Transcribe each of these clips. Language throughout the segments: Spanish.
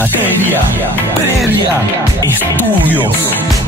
Materia previa. Estudios.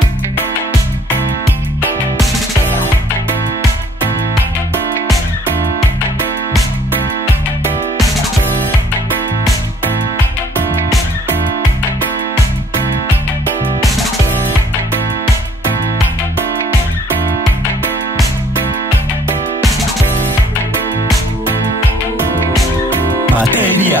Materia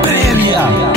previa.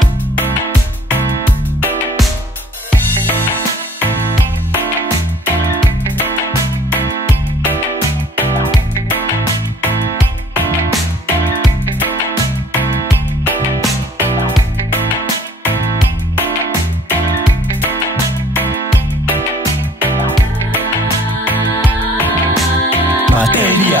Materia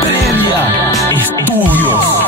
previa. Estudios.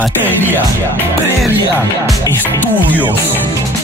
Materia previa. Estudios.